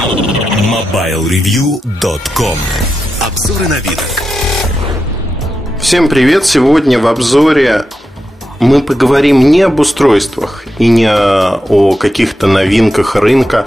MobileReview.com Обзоры на вид. Всем привет! Сегодня в обзоре мы поговорим не об устройствах и не о каких-то новинках рынка,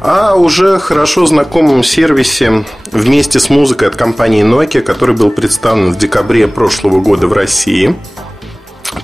а уже хорошо знакомом сервисе вместе с музыкой от компании Nokia, который был представлен в декабре прошлого года в России.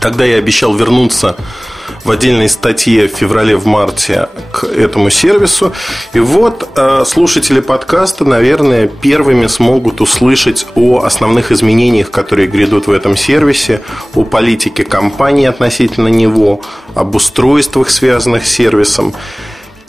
Тогда я обещал вернуться в отдельной статье в феврале, в марте к этому сервису. И вот э, слушатели подкаста, наверное, первыми смогут услышать о основных изменениях, которые грядут в этом сервисе, о политике компании относительно него, об устройствах, связанных с сервисом.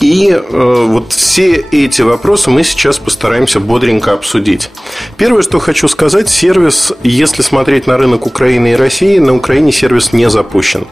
И э, вот все эти вопросы мы сейчас постараемся бодренько обсудить. Первое, что хочу сказать, сервис, если смотреть на рынок Украины и России, на Украине сервис не запущен.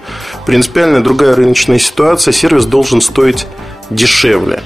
Принципиально другая рыночная ситуация, сервис должен стоить дешевле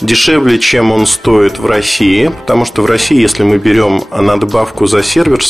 дешевле, чем он стоит в России, потому что в России, если мы берем надбавку за сервер,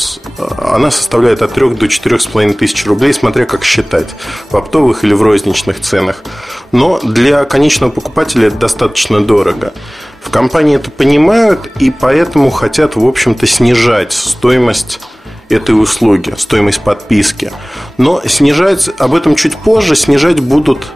она составляет от 3 до 4,5 тысяч рублей, смотря как считать, в оптовых или в розничных ценах. Но для конечного покупателя это достаточно дорого. В компании это понимают и поэтому хотят, в общем-то, снижать стоимость этой услуги, стоимость подписки. Но снижать, об этом чуть позже, снижать будут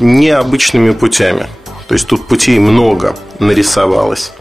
необычными путями. То есть тут путей много нарисовалось.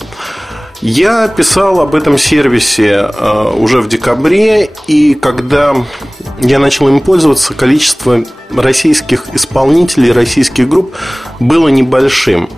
Я писал об этом сервисе э, уже в декабре, и когда я начал им пользоваться, количество российских исполнителей, российских групп было небольшим.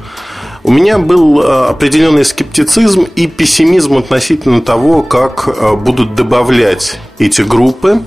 У меня был э, определенный скептицизм и пессимизм относительно того, как э, будут добавлять эти группы.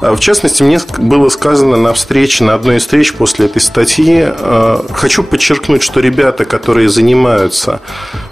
А, в частности, мне было сказано на встрече, на одной из встреч после этой статьи, а, хочу подчеркнуть, что ребята, которые занимаются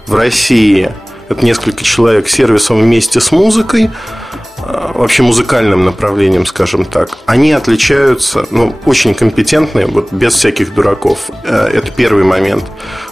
в России, это несколько человек сервисом вместе с музыкой, а, вообще музыкальным направлением, скажем так, они отличаются, ну, очень компетентные, вот без всяких дураков. Это первый момент.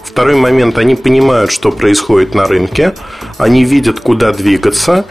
Второй момент, они понимают, что происходит на рынке, они видят, куда двигаться,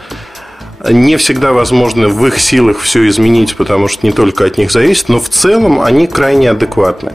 не всегда возможно в их силах все изменить, потому что не только от них зависит, но в целом они крайне адекватны.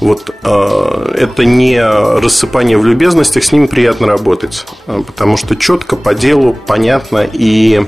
Вот э, это не рассыпание в любезностях, с ними приятно работать, э, потому что четко, по делу, понятно. И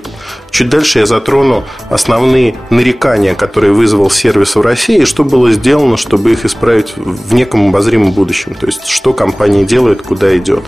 чуть дальше я затрону основные нарекания, которые вызвал сервис в России, и что было сделано, чтобы их исправить в неком обозримом будущем. То есть, что компания делает, куда идет.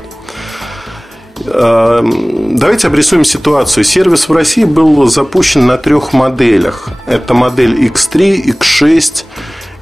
Эм, давайте обрисуем ситуацию. Сервис в России был запущен на трех моделях. Это модель X3, X6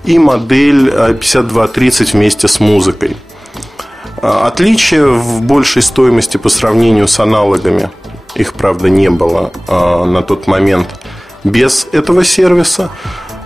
и модель 5230 э, вместе с музыкой. Э, отличия в большей стоимости по сравнению с аналогами, их, правда, не было э, на тот момент без этого сервиса.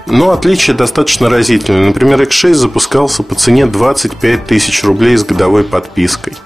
Но отличия достаточно разительные. Например, X6 запускался по цене 25 тысяч рублей с годовой подпиской –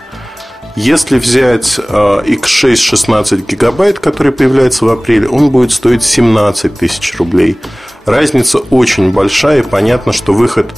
если взять X6 э, 16 гигабайт, который появляется в апреле, он будет стоить 17 тысяч рублей. Разница очень большая, и понятно, что выход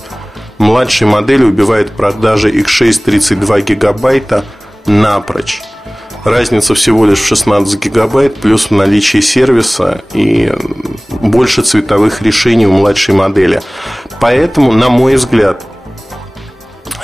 младшей модели убивает продажи X6 32 гигабайта напрочь. Разница всего лишь в 16 гигабайт, плюс в наличии сервиса и больше цветовых решений у младшей модели. Поэтому, на мой взгляд,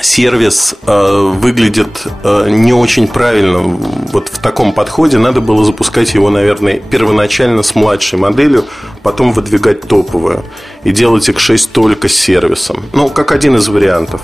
сервис э, выглядит э, не очень правильно. Вот в таком подходе надо было запускать его, наверное, первоначально с младшей моделью, потом выдвигать топовую и делать X6 только с сервисом. Ну, как один из вариантов.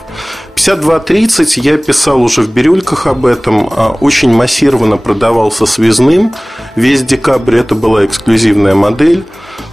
5230 я писал уже в бирюльках об этом. А, очень массированно продавался связным. Весь декабрь это была эксклюзивная модель.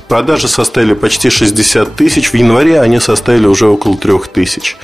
Продажи составили почти 60 тысяч. В январе они составили уже около 3 тысяч.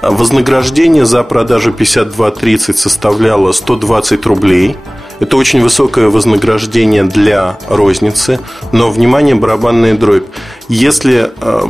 Вознаграждение за продажу 52.30 составляло 120 рублей. Это очень высокое вознаграждение для розницы, но, внимание, барабанная дробь. Если э,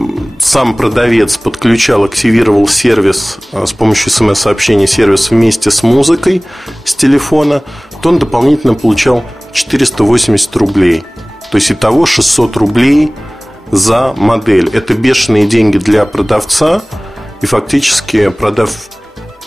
сам продавец подключал, активировал сервис э, с помощью смс-сообщения, сервис вместе с музыкой с телефона, то он дополнительно получал 480 рублей. То есть, итого 600 рублей за модель. Это бешеные деньги для продавца – и фактически, продав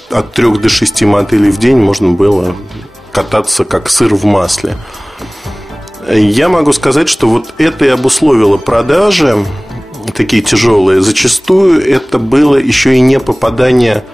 от 3 до 6 моделей в день, можно было кататься как сыр в масле. Я могу сказать, что вот это и обусловило продажи такие тяжелые. Зачастую это было еще и не попадание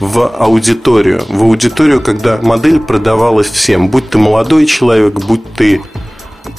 в аудиторию. В аудиторию, когда модель продавалась всем. Будь ты молодой человек, будь ты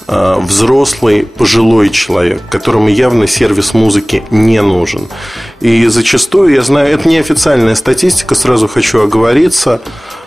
взрослый, пожилой человек, которому явно сервис музыки не нужен. И зачастую, я знаю, это не официальная статистика, сразу хочу оговориться,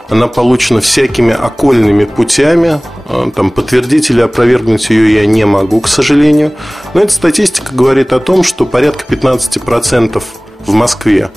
она получена всякими окольными путями. Э, там, подтвердить или опровергнуть ее я не могу, к сожалению. Но эта статистика говорит о том, что порядка 15% в Москве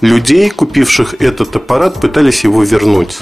людей, купивших этот аппарат, пытались его вернуть.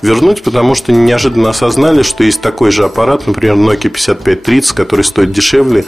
Вернуть, потому что неожиданно осознали, что есть такой же аппарат, например, Nokia 5530, который стоит дешевле,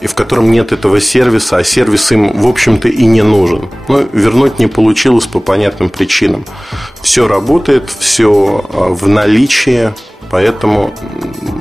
и в котором нет этого сервиса, а сервис им, в общем-то, и не нужен. Но вернуть не получилось по понятным причинам. Все работает, все а, в наличии, поэтому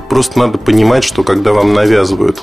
просто надо понимать, что когда вам навязывают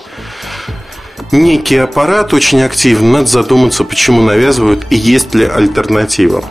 некий аппарат очень активно, надо задуматься, почему навязывают и есть ли альтернатива.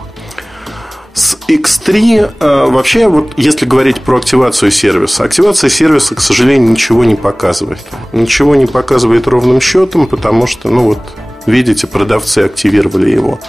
С X3 э, вообще, вот если говорить про активацию сервиса, активация сервиса, к сожалению, ничего не показывает. Ничего не показывает ровным счетом, потому что, ну вот, видите, продавцы активировали его.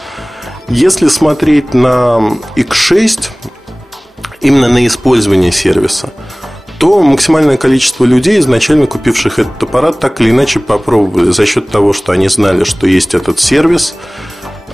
Если смотреть на X6, именно на использование сервиса, то максимальное количество людей, изначально купивших этот аппарат, так или иначе попробовали за счет того, что они знали, что есть этот сервис –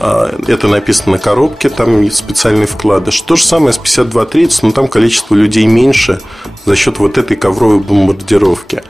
это написано на коробке, там специальный вкладыш. То же самое с 5230, но там количество людей меньше за счет вот этой ковровой бомбардировки.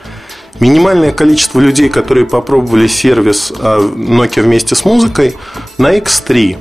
Минимальное количество людей, которые попробовали сервис а, Nokia вместе с музыкой, на X3.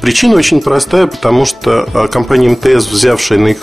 Причина очень простая, потому что а, компания МТС, взявшая на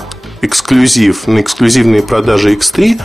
эксклюзив, на эксклюзивные продажи X3,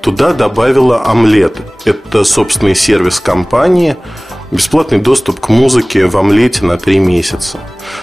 туда добавила омлет. Это собственный сервис компании – бесплатный доступ к музыке в омлете на три месяца.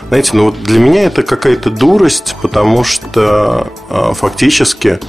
Знаете, ну вот для меня это какая-то дурость, потому что э, фактически,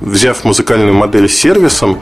взяв музыкальную модель с сервисом,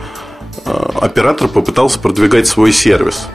э, оператор попытался продвигать свой сервис.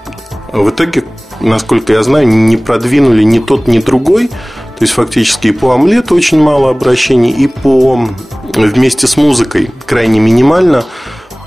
В итоге, насколько я знаю, не продвинули ни тот, ни другой. То есть, фактически и по омлету очень мало обращений, и по вместе с музыкой крайне минимально –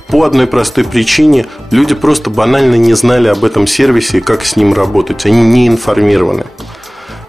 по одной простой причине люди просто банально не знали об этом сервисе и как с ним работать. Они не информированы.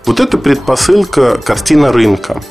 Вот это предпосылка картина рынка.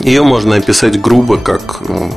Ее можно описать грубо как э,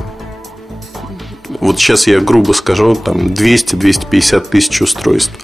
вот сейчас я грубо скажу, там 200-250 тысяч устройств.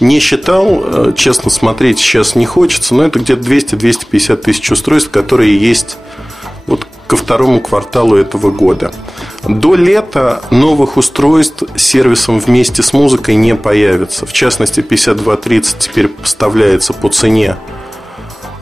Не считал, э, честно смотреть сейчас не хочется, но это где-то 200-250 тысяч устройств, которые есть вот ко второму кварталу этого года. До лета новых устройств сервисом вместе с музыкой не появится. В частности, 5230 теперь поставляется по цене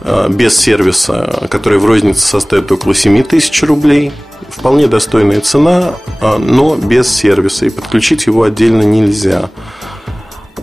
э, без сервиса, который в рознице составит около 7 тысяч рублей. Вполне достойная цена, э, но без сервиса. И подключить его отдельно нельзя.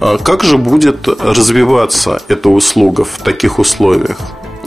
Э, как же будет развиваться эта услуга в таких условиях?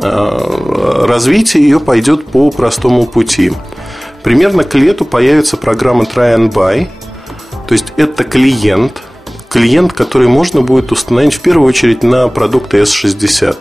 Развитие ее пойдет по простому пути – Примерно к лету появится программа Try and Buy. То есть это клиент, клиент, который можно будет установить в первую очередь на продукты S60.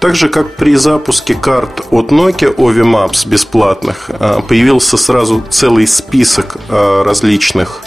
Так же, как при запуске карт от Nokia Ovi Maps бесплатных, а, появился сразу целый список а, различных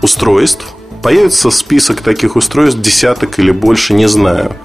устройств. Появится список таких устройств, десяток или больше, не знаю.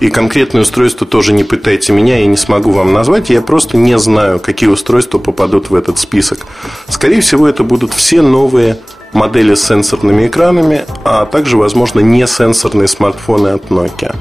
И конкретное устройство тоже не пытайте меня, я не смогу вам назвать. Я просто не знаю, какие устройства попадут в этот список. Скорее всего, это будут все новые модели с сенсорными экранами, а также, возможно, не сенсорные смартфоны от Nokia.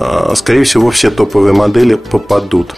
А, скорее всего, все топовые модели попадут.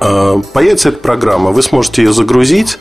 А, появится эта программа, вы сможете ее загрузить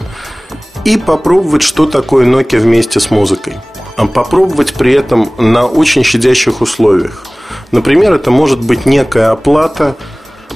и попробовать, что такое Nokia вместе с музыкой. А попробовать при этом на очень щадящих условиях – Например, это может быть некая оплата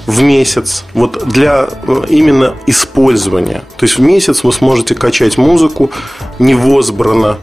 в месяц вот для э, именно использования. То есть в месяц вы сможете качать музыку невозбранно.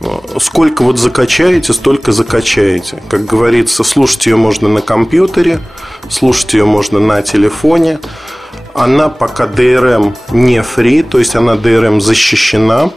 Э, сколько вот закачаете, столько закачаете. Как говорится, слушать ее можно на компьютере, слушать ее можно на телефоне. Она пока DRM не free, то есть она DRM защищена.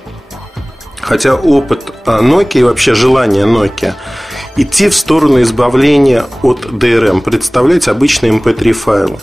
Хотя опыт э, Nokia и вообще желание Nokia идти в сторону избавления от DRM, представлять обычные MP3 файлы.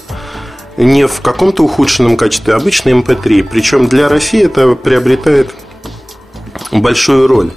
Не в каком-то ухудшенном качестве, а обычные MP3. Причем для России это приобретает большую роль.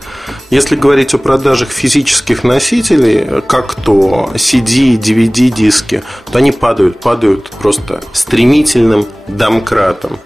Если говорить о продажах физических носителей, как то CD, DVD диски, то они падают, падают просто стремительным домкратом.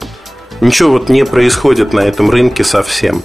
Ничего вот не происходит на этом рынке совсем.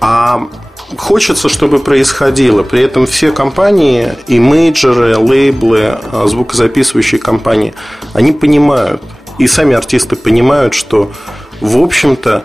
А хочется, чтобы происходило. При этом все компании, и мейджоры, лейблы, а, звукозаписывающие компании, они понимают, и сами артисты понимают, что, в общем-то,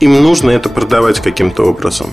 им нужно это продавать каким-то образом.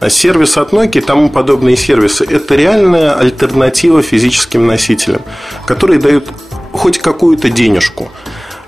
А сервис от Nokia и тому подобные сервисы – это реальная альтернатива физическим носителям, которые дают хоть какую-то денежку.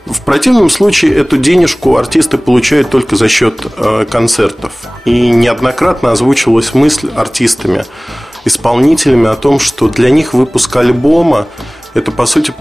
В противном случае эту денежку артисты получают только за счет э, концертов. И неоднократно озвучивалась мысль артистами, исполнителями о том, что для них выпуск альбома это по сути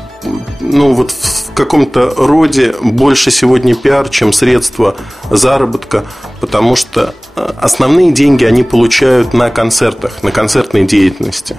ну вот в каком-то роде больше сегодня пиар, чем средство заработка, потому что э, основные деньги они получают на концертах, на концертной деятельности,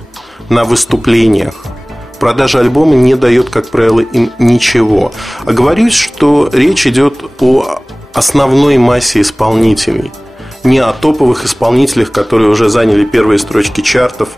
на выступлениях. Продажа альбома не дает, как правило, им ничего. А говорюсь, что речь идет о основной массе исполнителей – не о топовых исполнителях, которые уже заняли первые строчки чартов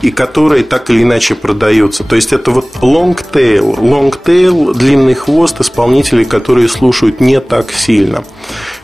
и которые так или иначе продаются. То есть это вот long tail, long tail, длинный хвост исполнителей, которые слушают не так сильно.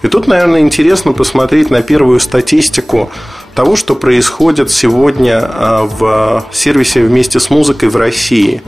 И тут, наверное, интересно посмотреть на первую статистику того, что происходит сегодня а, в сервисе вместе с музыкой в России.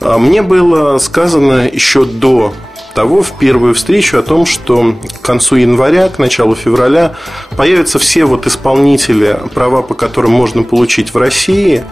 А, мне было сказано еще до того в первую встречу о том, что к концу января, к началу февраля появятся все вот исполнители, права по которым можно получить в России,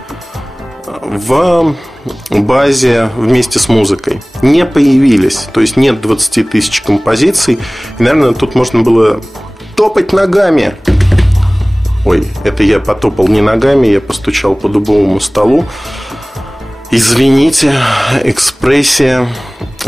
в базе вместе с музыкой. Не появились, то есть нет 20 тысяч композиций. И, наверное, тут можно было топать ногами. Ой, это я потопал не ногами, я постучал по дубовому столу. Извините, экспрессия.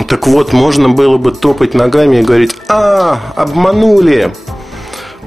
Так вот, можно было бы топать ногами и говорить, а, обманули.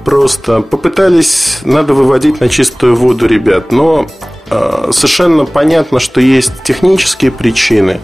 Просто попытались, надо выводить на чистую воду, ребят. Но э, совершенно понятно, что есть технические причины.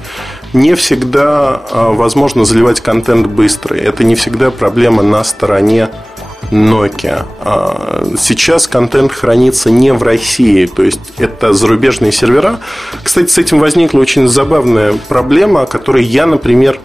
Не всегда э, возможно заливать контент быстро. Это не всегда проблема на стороне Nokia. А, сейчас контент хранится не в России, то есть это зарубежные сервера. Кстати, с этим возникла очень забавная проблема, о которой я, например,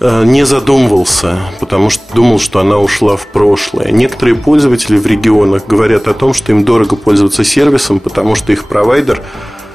э, не задумывался, потому что думал, что она ушла в прошлое. Некоторые пользователи в регионах говорят о том, что им дорого пользоваться сервисом, потому что их провайдер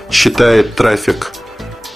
считает трафик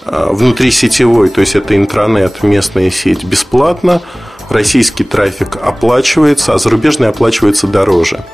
э, внутрисетевой, то есть это интранет, местная сеть, бесплатно, российский трафик оплачивается, а зарубежный оплачивается дороже.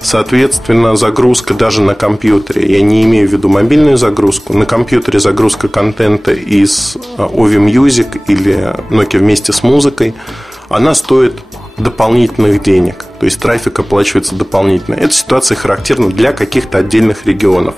Соответственно, загрузка даже на компьютере, я не имею в виду мобильную загрузку, на компьютере загрузка контента из Ovi а, Music или Nokia вместе с музыкой, она стоит дополнительных денег. То есть трафик оплачивается дополнительно. Эта ситуация характерна для каких-то отдельных регионов.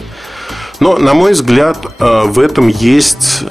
Но, на мой взгляд, а, в этом есть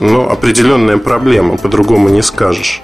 ну, определенная проблема, по-другому не скажешь.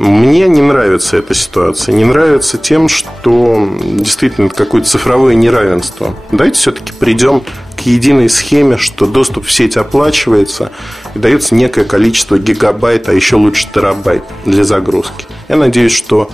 Мне не нравится эта ситуация. Не нравится тем, что действительно какое-то цифровое неравенство. Давайте все-таки придем к единой схеме, что доступ в сеть оплачивается и дается некое количество гигабайт, а еще лучше терабайт для загрузки. Я надеюсь, что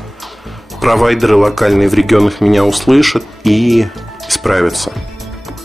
провайдеры локальные в регионах меня услышат и исправятся.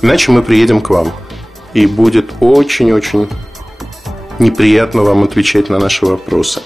Иначе мы приедем к вам. И будет очень-очень неприятно вам отвечать на наши вопросы.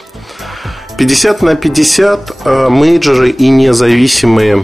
50 на 50 э, мейджоры и независимые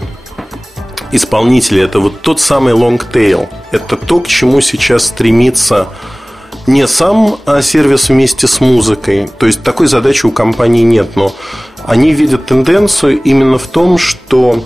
исполнители. Это вот тот самый long tail. Это то, к чему сейчас стремится не сам а сервис вместе с музыкой. То есть такой задачи у компании нет, но они видят тенденцию именно в том, что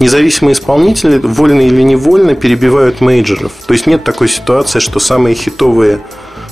независимые исполнители, вольно или невольно, перебивают мейджеров. То есть нет такой ситуации, что самые хитовые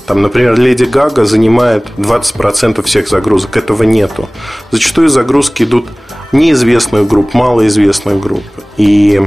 там, например, Леди Гага занимает 20% всех загрузок. Этого нету. Зачастую загрузки идут неизвестных групп, малоизвестных групп. И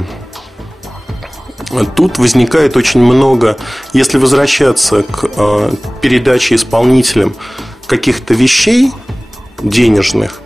тут возникает очень много, если возвращаться к э, передаче исполнителям каких-то вещей денежных,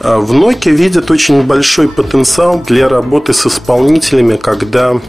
э, в Nokia видят очень большой потенциал для работы с исполнителями, когда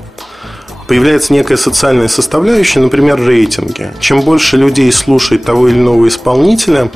появляется некая социальная составляющая, например, рейтинги. Чем больше людей слушает того или иного исполнителя,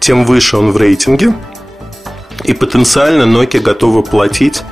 тем выше он в рейтинге. И потенциально Nokia готова платить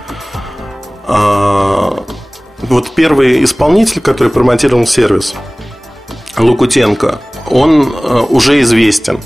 а, вот первый исполнитель, который промотировал сервис, Лукутенко, он а, уже известен.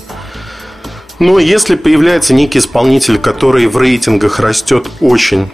Но если появляется некий исполнитель, который в рейтингах растет очень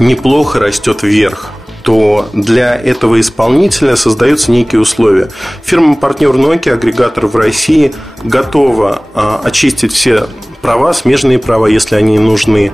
неплохо, растет вверх, то для этого исполнителя создаются некие условия. Фирма-партнер Nokia, агрегатор в России, готова а, очистить все права, смежные права, если они нужны,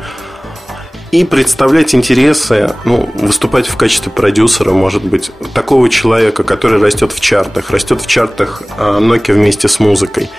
и представлять интересы, ну, выступать в качестве продюсера, может быть, такого человека, который растет в чартах, растет в чартах а, Nokia вместе с музыкой.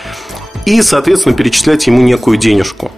И, соответственно, перечислять ему некую денежку.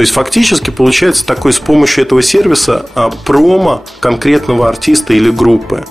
То есть фактически получается такой с помощью этого сервиса а, промо конкретного артиста или группы,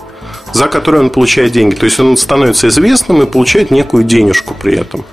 за который он получает деньги. То есть он становится известным и получает некую денежку при этом.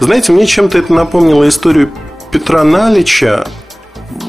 Знаете, мне чем-то это напомнило историю Петра Налича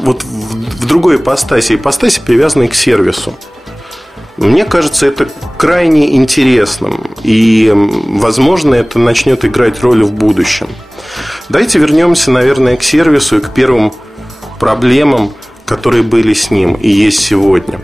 вот в, в другой ипостаси, ипостаси, привязанной к сервису. Мне кажется, это крайне интересным. И, возможно, это начнет играть роль в будущем. Давайте вернемся, наверное, к сервису и к первым проблемам, которые были с ним и есть сегодня.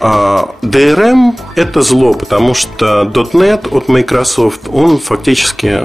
А, DRM – это зло, потому что .NET от Microsoft, он фактически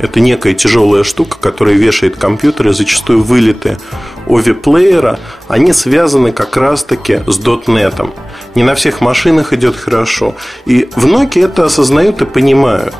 это некая тяжелая штука, которая вешает компьютеры, зачастую вылеты OV-плеера, они связаны как раз-таки с .NET. Не на всех машинах идет хорошо. И в Nokia это осознают и понимают.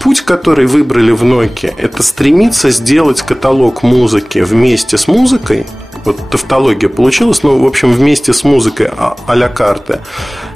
Путь, который выбрали в Nokia, это стремиться сделать каталог музыки вместе с музыкой. Вот тавтология получилась, но, в общем, вместе с музыкой а- а-ля карты.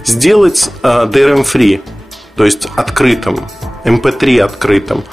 Сделать а, DRM-free, то есть открытым, MP3 открытым.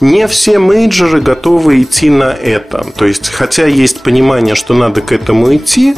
Не все мейджоры готовы идти на это. То есть, хотя есть понимание, что надо к этому идти,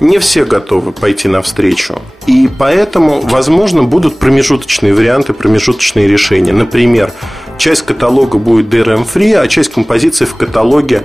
не все готовы пойти навстречу. И поэтому, возможно, будут промежуточные варианты, промежуточные решения. Например, часть каталога будет DRM-free, а часть композиций в каталоге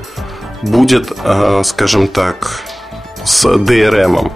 будет, э, скажем так, с DRM.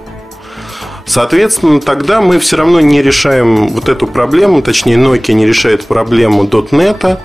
Соответственно, тогда мы все равно не решаем вот эту проблему, точнее, Nokia не решает проблему .NET,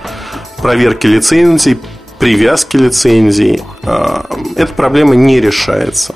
проверки лицензий, привязки лицензий. Э, эта проблема не решается.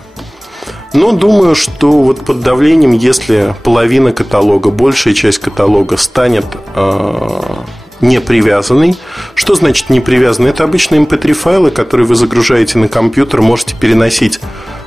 Но думаю, что вот под давлением, если половина каталога, большая часть каталога станет э, не привязанной. Что значит не привязанный? Это обычные MP3 эм файлы, которые вы загружаете на компьютер, можете переносить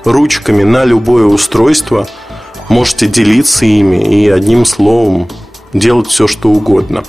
ручками на любое устройство, можете делиться ими и одним словом делать все, что угодно.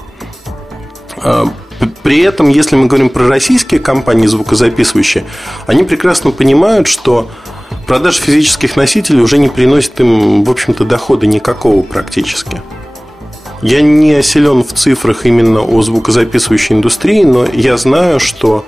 А, при этом, если мы говорим про российские компании звукозаписывающие, они прекрасно понимают, что продажа физических носителей уже не приносит им, в общем-то, дохода никакого практически. Я не силен в цифрах именно о звукозаписывающей индустрии, но я знаю, что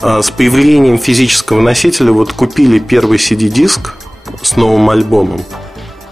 а, с появлением физического носителя вот купили первый CD-диск с новым альбомом.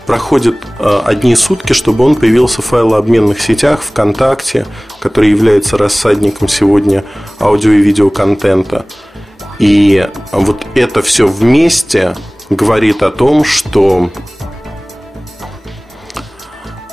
Проходят а, одни сутки, чтобы он появился в файлообменных сетях ВКонтакте, который является рассадником сегодня аудио и видеоконтента. И вот это все вместе говорит о том, что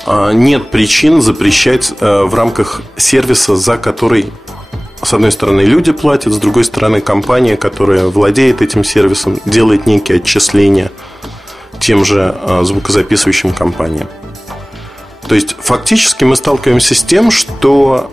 а, нет причин запрещать э, в рамках сервиса, за который с одной стороны люди платят, с другой стороны компания, которая владеет этим сервисом, делает некие отчисления тем же э, звукозаписывающим компаниям. То есть фактически мы сталкиваемся с тем, что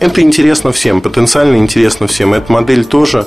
это интересно всем, потенциально интересно всем. Эта модель тоже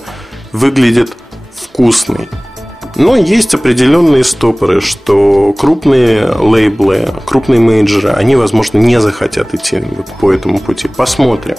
выглядит вкусной. Но есть определенные стопоры, что крупные лейблы, крупные менеджеры, они, возможно, не захотят идти вот по этому пути. Посмотрим.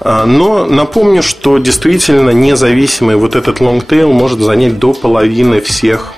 А, но напомню, что действительно независимый вот этот long tail может занять до половины всех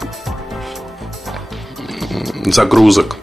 загрузок.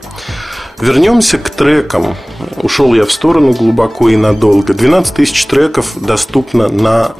Вернемся к трекам. Ушел я в сторону глубоко и надолго. 12 тысяч треков доступно на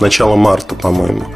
начало марта, по-моему.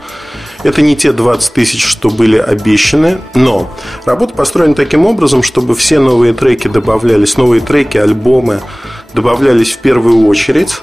Это не те 20 тысяч, что были обещаны, но работа построена таким образом, чтобы все новые треки добавлялись, новые треки, альбомы добавлялись в первую очередь.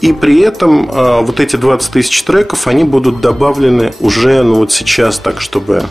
И при этом э, вот эти 20 тысяч треков, они будут добавлены уже, ну вот сейчас, так чтобы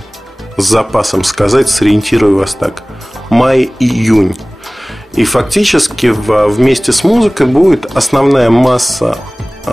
с запасом сказать, сориентирую вас так, май-июнь. И фактически вместе с музыкой будет основная масса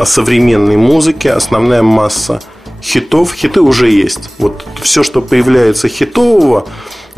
современной музыки, основная масса хитов. Хиты уже есть. Вот все, что появляется хитового,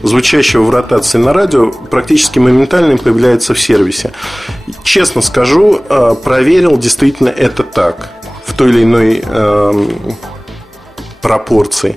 звучащего в ротации на радио, практически моментально появляется в сервисе. Честно скажу, э, проверил, действительно это так. В той или иной пропорции.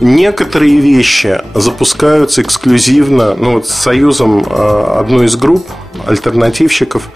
Некоторые вещи запускаются эксклюзивно. Ну, вот с Союзом э, одной из групп альтернативщиков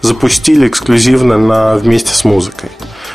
запустили эксклюзивно на вместе с музыкой.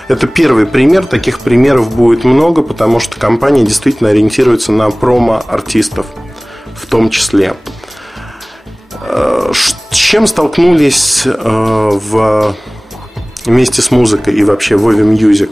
Это первый пример. Таких примеров будет много, потому что компания действительно ориентируется на промо-артистов в том числе. Э, с чем столкнулись э, в, вместе с музыкой и вообще в Вове Music?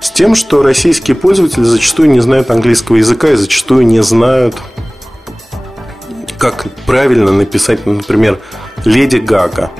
С тем, что российские пользователи зачастую не знают английского языка и зачастую не знают, как правильно написать, например, «Леди Гага».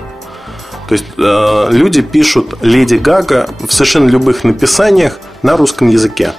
То есть э, люди пишут «Леди Гага» в совершенно любых написаниях на русском языке.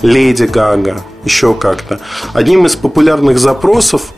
«Леди Гага», еще как-то. Одним из популярных запросов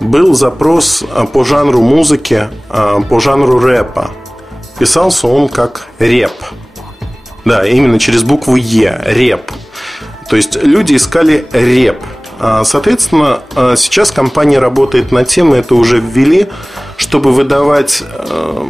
был запрос э, по жанру музыки, э, по жанру рэпа. Писался он как «реп». Да, именно через букву Е. Реп. То есть люди искали реп. А, соответственно, а, сейчас компания работает над тем, и это уже ввели, чтобы выдавать э,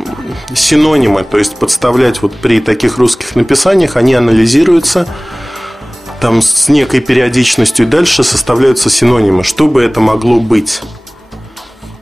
синонимы, то есть подставлять вот при таких русских написаниях, они анализируются там с некой периодичностью, и дальше составляются синонимы, что бы это могло быть.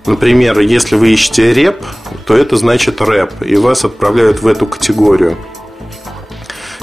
Например, если вы ищете реп, то это значит рэп, и вас отправляют в эту категорию.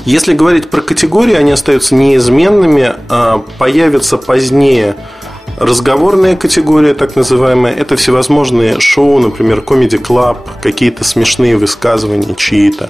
Если говорить про категории, они остаются неизменными. А появится позднее разговорная категория, так называемая. Это всевозможные шоу, например, Comedy Club, какие-то смешные высказывания чьи-то.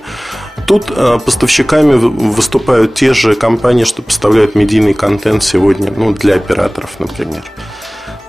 Тут а, поставщиками выступают те же компании, что поставляют медийный контент сегодня, ну, для операторов, например.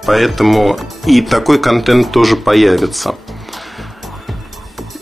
Поэтому и такой контент тоже появится.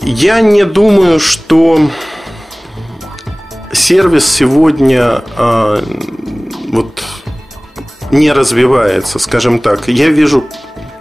Я не думаю, что сервис сегодня э, вот не развивается, скажем так. Я вижу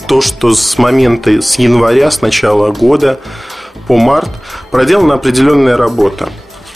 то, что с момента, с января, с начала года по март проделана определенная работа.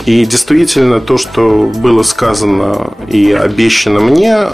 И действительно то, что было сказано и обещано мне,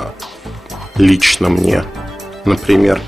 лично мне, например,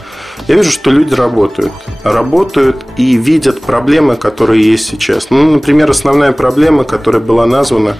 я вижу, что люди работают. Работают и видят проблемы, которые есть сейчас. Ну, например, основная проблема, которая была названа,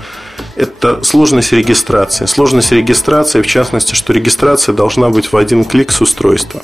это сложность регистрации. Сложность регистрации, в частности, что регистрация должна быть в один клик с устройства.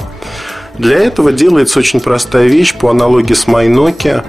Для этого делается очень простая вещь по аналогии с MyNokia.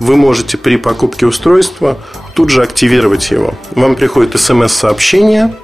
Вы можете при покупке устройства тут же активировать его. Вам приходит смс-сообщение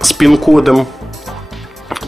с пин-кодом,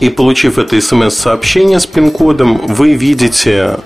и получив это смс-сообщение с пин-кодом, вы видите,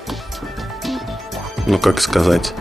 ну как сказать,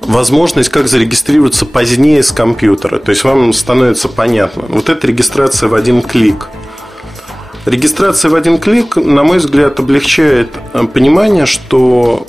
возможность, как зарегистрироваться позднее с компьютера. То есть вам становится понятно. Вот это регистрация в один клик. Регистрация в один клик, на мой взгляд, облегчает э, понимание, что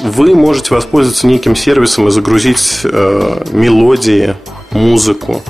вы можете воспользоваться неким сервисом и загрузить э, мелодии, музыку.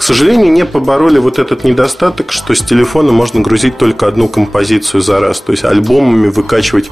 К сожалению, не побороли вот этот недостаток, что с телефона можно грузить только одну композицию за раз. То есть альбомами выкачивать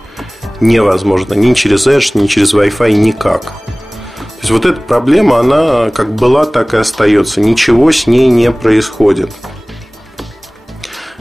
невозможно. Ни через Edge, ни через Wi-Fi, никак. То есть вот эта проблема, она как была, так и остается. Ничего с ней не происходит.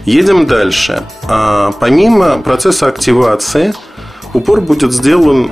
Едем дальше. А, помимо процесса активации, упор будет сделан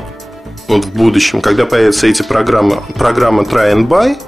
вот в будущем, когда появятся эти программы, программа Try and Buy –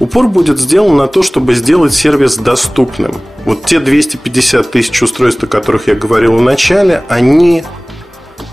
упор будет сделан на то, чтобы сделать сервис доступным. Вот те 250 тысяч устройств, о которых я говорил в начале, они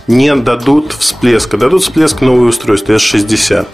не дадут всплеска. Дадут всплеск новые устройства S60.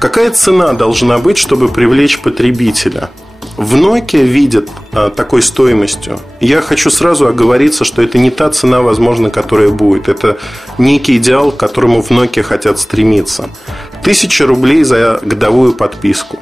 Какая цена должна быть, чтобы привлечь потребителя? В Nokia видят а, такой стоимостью. Я хочу сразу оговориться, что это не та цена, возможно, которая будет. Это некий идеал, к которому в Nokia хотят стремиться. Тысяча рублей за годовую подписку.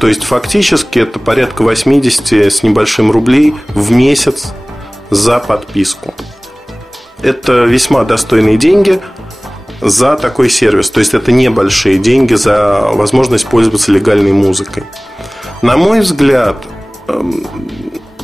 То есть фактически это порядка 80 с небольшим рублей в месяц за подписку. Это весьма достойные деньги за такой сервис. То есть это небольшие деньги за возможность пользоваться легальной музыкой. На мой взгляд, эм,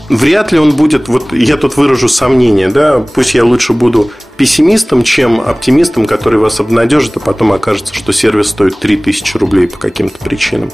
вряд ли он будет, вот я тут выражу сомнение, да, пусть я лучше буду пессимистом, чем оптимистом, который вас обнадежит, а потом окажется, что сервис стоит 3000 рублей по каким-то причинам.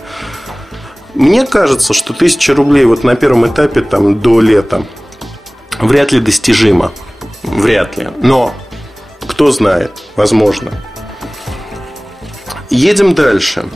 Мне кажется, что 1000 рублей вот на первом этапе там, до лета вряд ли достижимо. Вряд ли. Но кто знает, возможно. Едем дальше.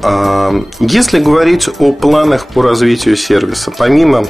А, если говорить о планах по развитию сервиса, помимо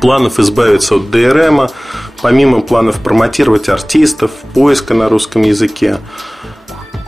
планов избавиться от DRM, помимо планов промотировать артистов, поиска на русском языке.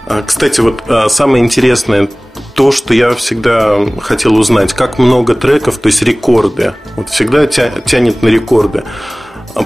А, кстати, вот а, самое интересное то, что я всегда хотел узнать, как много треков, то есть рекорды. Вот всегда тянет на рекорды.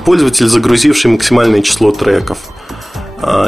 Пользователь, загрузивший максимальное число треков.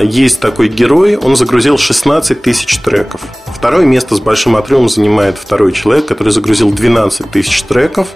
Есть такой герой, он загрузил 16 тысяч треков. Второе место с большим отрывом занимает второй человек, который загрузил 12 тысяч треков.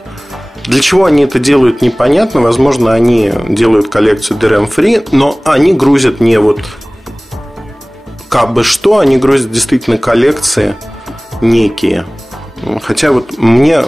Для чего они это делают, непонятно. Возможно, они делают коллекцию DRM-free, но они грузят не вот как бы что, они грузят действительно коллекции некие. Хотя вот мне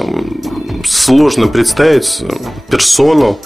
сложно представить персону,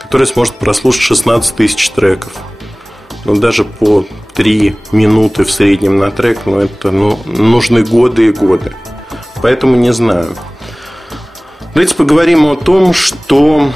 которая сможет прослушать 16 тысяч треков. Ну, даже по 3 минуты в среднем на трек, ну, это ну, нужны годы и годы. Поэтому не знаю. Давайте поговорим о том, что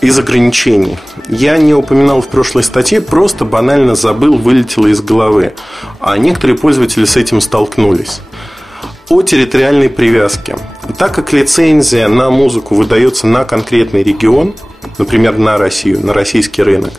из ограничений. Я не упоминал в прошлой статье, просто банально забыл, вылетело из головы. А некоторые пользователи с этим столкнулись. О территориальной привязке. Так как лицензия на музыку выдается на конкретный регион, например, на Россию, на российский рынок,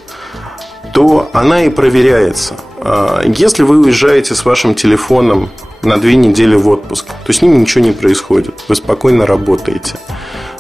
то она и проверяется. А, если вы уезжаете с вашим телефоном на две недели в отпуск, то с ним ничего не происходит. Вы спокойно работаете.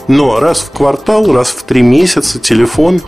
Но раз в квартал, раз в три месяца телефон,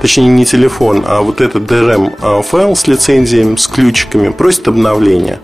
точнее не телефон, а вот этот DRM а, файл с лицензиями, с ключиками, просит обновления.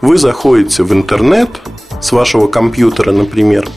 Вы заходите в интернет с вашего компьютера, например,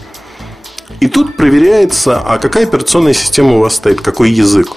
и тут проверяется, а какая операционная система у вас стоит, какой язык.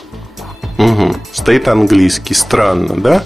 Угу. Стоит английский, странно, да?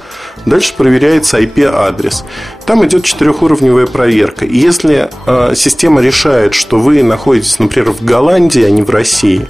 Дальше проверяется IP-адрес. Там идет четырехуровневая проверка. И если э, система решает, что вы находитесь, например, в Голландии, а не в России,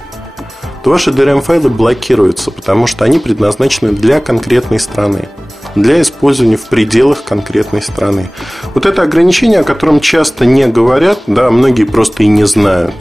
то ваши DRM-файлы блокируются, потому что они предназначены для конкретной страны для использования в пределах конкретной страны. Вот это ограничение, о котором часто не говорят, да, многие просто и не знают.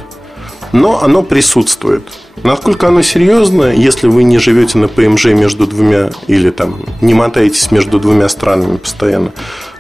Но оно присутствует. Насколько оно серьезно, если вы не живете на ПМЖ между двумя или там не мотаетесь между двумя странами постоянно?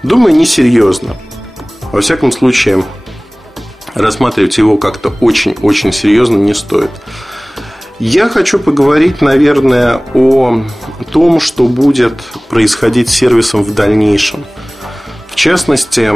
Думаю, несерьезно. Во всяком случае, рассматривать его как-то очень-очень серьезно не стоит. Я хочу поговорить, наверное, о том, что будет происходить с сервисом в дальнейшем. В частности,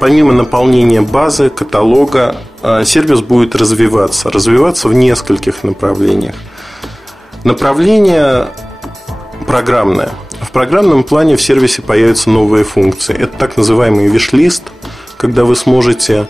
помимо наполнения базы, каталога, сервис будет развиваться. Развиваться в нескольких направлениях. Направление программное. В программном плане в сервисе появятся новые функции. Это так называемый виш-лист, когда вы сможете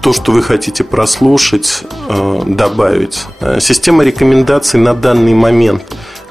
то, что вы хотите прослушать, а, добавить. А, система рекомендаций на данный момент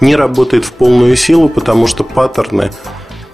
не работает в полную силу, потому что паттерны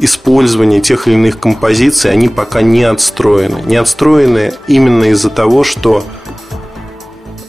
использования тех или иных композиций, они пока не отстроены. Не отстроены именно из-за того, что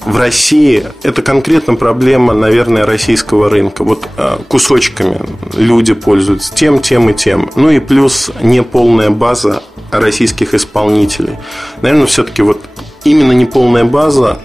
в России это конкретно проблема, наверное, российского рынка. Вот а, кусочками люди пользуются тем, тем и тем. Ну и плюс неполная база российских исполнителей. Наверное, все-таки вот именно неполная база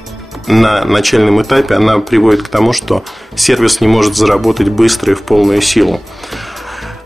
на начальном этапе, она приводит к тому, что сервис не может заработать быстро и в полную силу.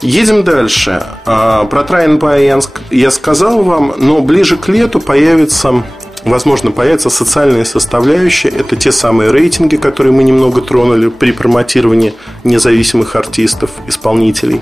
Едем дальше. А, про and я сказал вам, но ближе к лету появится возможно, появится социальная составляющая. Это те самые рейтинги, которые мы немного тронули при промотировании независимых артистов, исполнителей.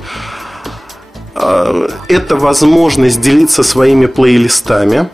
А, это возможность делиться своими плейлистами.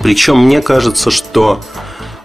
Причем мне кажется, что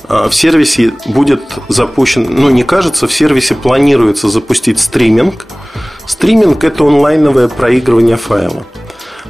а, в сервисе будет запущен, ну не кажется, в сервисе планируется запустить стриминг – Стриминг – это онлайновое проигрывание файла.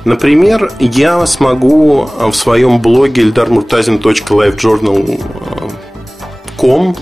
Например, я смогу в своем блоге eldarmurtazin.livejournal.com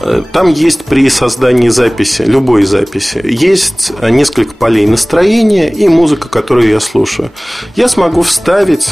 э, там есть при создании записи, любой записи, есть несколько полей настроения и музыка, которую я слушаю. Я смогу вставить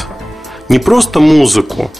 не просто музыку,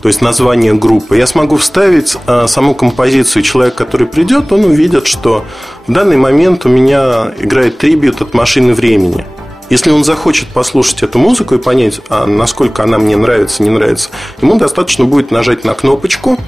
то есть название группы, я смогу вставить а, саму композицию. Человек, который придет, он увидит, что в данный момент у меня играет трибют от машины времени. Если он захочет послушать эту музыку и понять, а насколько она мне нравится, не нравится, ему достаточно будет нажать на кнопочку,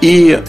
и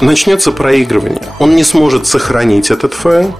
начнется проигрывание. Он не сможет сохранить этот файл,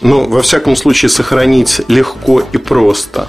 но во всяком случае сохранить легко и просто.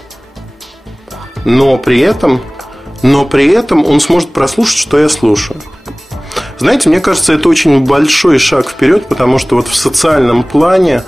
Но при этом но при этом он сможет прослушать, что я слушаю. Знаете, мне кажется, это очень большой шаг вперед, потому что вот в социальном плане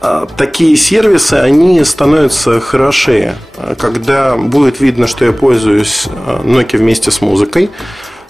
а, такие сервисы, они становятся хорошее. Когда будет видно, что я пользуюсь а, Nokia вместе с музыкой,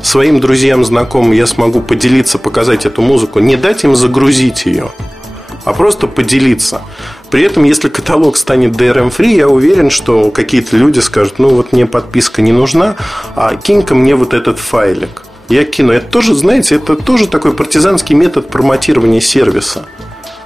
своим друзьям, знакомым я смогу поделиться, показать эту музыку, не дать им загрузить ее, а просто поделиться. При этом, если каталог станет DRM-free, я уверен, что какие-то люди скажут, ну вот мне подписка не нужна, а кинь-ка мне вот этот файлик. Я кину. Это тоже, знаете, это тоже такой партизанский метод промотирования сервиса.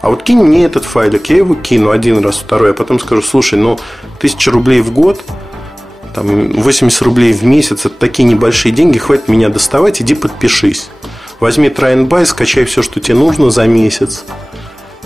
А вот кинь мне этот файлик, я его кину один раз, второй, а потом скажу, слушай, ну, тысяча рублей в год, там, 80 рублей в месяц, это такие небольшие деньги, хватит меня доставать, иди подпишись. Возьми try and buy, скачай все, что тебе нужно за месяц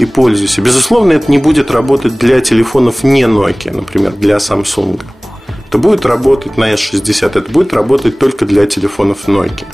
и пользуйся. Безусловно, это не будет работать для телефонов не Nokia, например, для Samsung. Это будет работать на S60, это будет работать только для телефонов Nokia.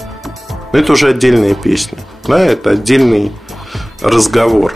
Но это уже отдельная песня. Да, это отдельный разговор.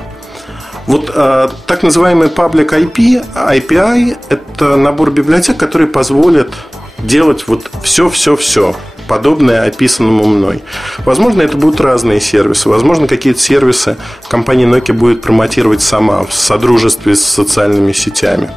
Вот э, так называемый Public IP, API – это набор библиотек, которые позволят делать вот все-все-все подобное описанному мной. Возможно, это будут разные сервисы. Возможно, какие-то сервисы компания Nokia будет промотировать сама в содружестве с социальными сетями.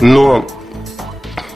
Но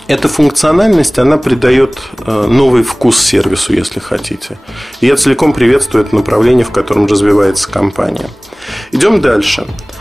эта функциональность, она придает э, новый вкус сервису, если хотите. И я целиком приветствую это направление, в котором развивается компания. Идем дальше. А,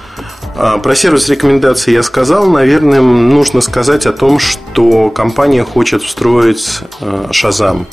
про сервис рекомендаций я сказал. Наверное, нужно сказать о том, что компания хочет встроить Shazam.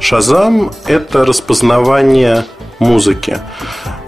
Shazam – это распознавание музыки.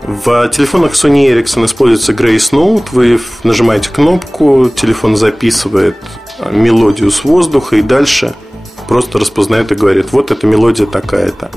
В телефонах Sony Ericsson используется Grace Note. Вы нажимаете кнопку, телефон записывает мелодию с воздуха и дальше просто распознает и говорит, вот эта мелодия такая-то.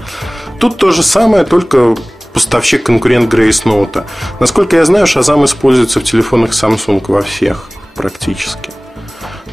Тут то же самое, только поставщик-конкурент Grace Note. Насколько я знаю, Shazam используется в телефонах Samsung во всех практически.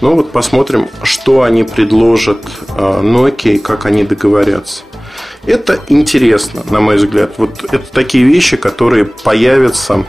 Ну вот посмотрим, что они предложат э, Nokia и как они договорятся. Это интересно, на мой взгляд. Вот это такие вещи, которые появятся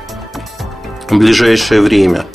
в ближайшее время.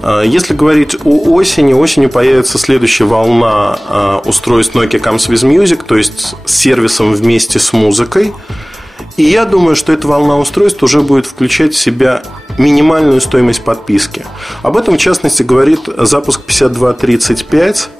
Э, если говорить о осени, осенью появится следующая волна э, устройств Nokia Comes with Music, то есть с сервисом вместе с музыкой – и я думаю, что эта волна устройств уже будет включать в себя минимальную стоимость подписки. Об этом, в частности, говорит запуск 5235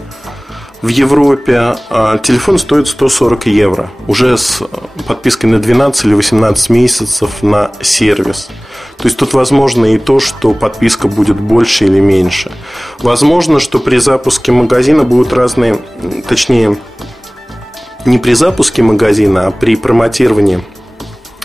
в Европе. А, телефон стоит 140 евро. Уже с подпиской на 12 или 18 месяцев на сервис. То есть тут возможно и то, что подписка будет больше или меньше. Возможно, что при запуске магазина будут разные, точнее, не при запуске магазина, а при промотировании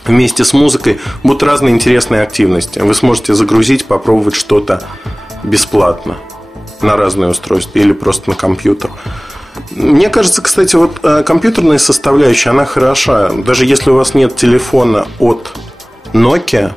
вместе с музыкой будут разные интересные активности. Вы сможете загрузить, попробовать что-то бесплатно на разные устройства или просто на компьютер. Мне кажется, кстати, вот э, компьютерная составляющая, она хороша. Даже если у вас нет телефона от Nokia,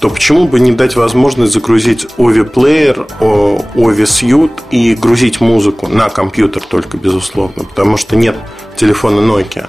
то почему бы не дать возможность загрузить Ovi Player, Ovi Suite и грузить музыку на компьютер только, безусловно, потому что нет телефона Nokia.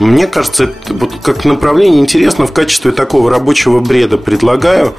Мне кажется, это вот как направление интересно в качестве такого рабочего бреда предлагаю.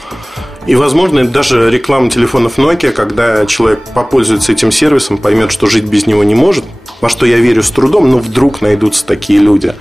И, возможно, это даже реклама телефонов Nokia, когда человек попользуется этим сервисом, поймет, что жить без него не может, во что я верю с трудом, но вдруг найдутся такие люди.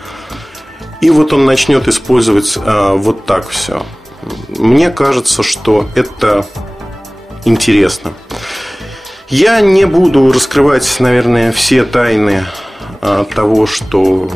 И вот он начнет использовать а, вот так все. Мне кажется, что это интересно. Я не буду раскрывать, наверное, все тайны а, того, что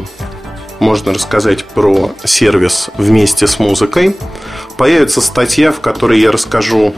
можно рассказать про сервис вместе с музыкой. Появится статья, в которой я расскажу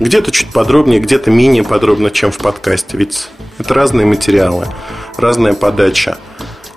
где-то чуть подробнее, где-то менее подробно, чем в подкасте. Ведь это разные материалы, разная подача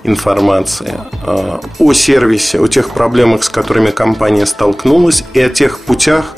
информации э, о сервисе, о тех проблемах, с которыми компания столкнулась, и о тех путях,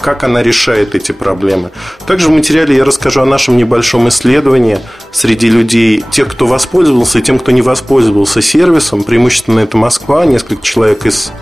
как она решает эти проблемы. Также в материале я расскажу о нашем небольшом исследовании среди людей, тех, кто воспользовался и тем, кто не воспользовался сервисом. Преимущественно это Москва, несколько человек из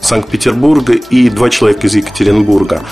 Санкт-Петербурга и два человека из Екатеринбурга.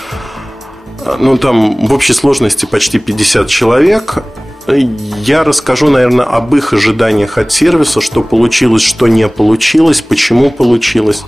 Ну, там в общей сложности почти 50 человек. Я расскажу, наверное, об их ожиданиях от сервиса, что получилось, что не получилось, почему получилось.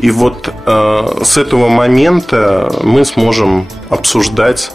И вот э, с этого момента мы сможем обсуждать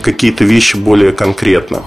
какие-то вещи более конкретно.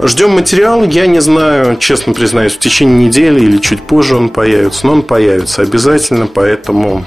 Ждем материал. Я не знаю, честно признаюсь, в течение недели или чуть позже он появится. Но он появится обязательно, поэтому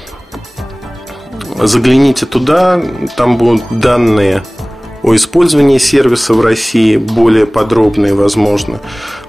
загляните туда. Там будут данные о использовании сервиса в России, более подробные, возможно,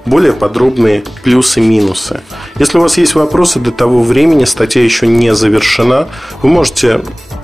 более подробные плюсы-минусы. Если у вас есть вопросы до того времени, статья еще не завершена, вы можете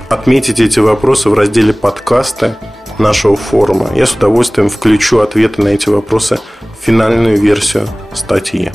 отметить эти вопросы в разделе подкасты нашего форума. Я с удовольствием включу ответы на эти вопросы в финальную версию статьи.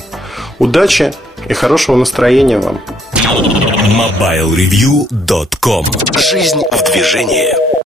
Удачи и хорошего настроения вам! MobileReview.com Жизнь в движении